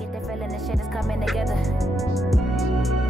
get the feeling this shit is coming together.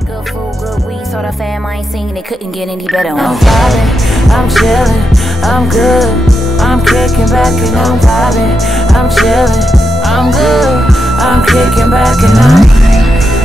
Good food, good weed, so the fam I ain't singing, it couldn't get any better. I'm vibing, I'm chilling, I'm good. I'm kicking back and I'm vibing, I'm chilling, I'm good. I'm kicking back and I'm,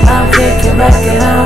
I'm kicking back and I'm,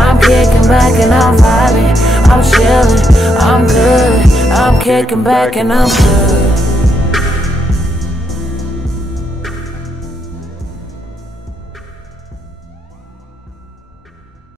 I'm kicking back and I'm vibing, I'm chilling, I'm good. I'm kicking back and I'm good.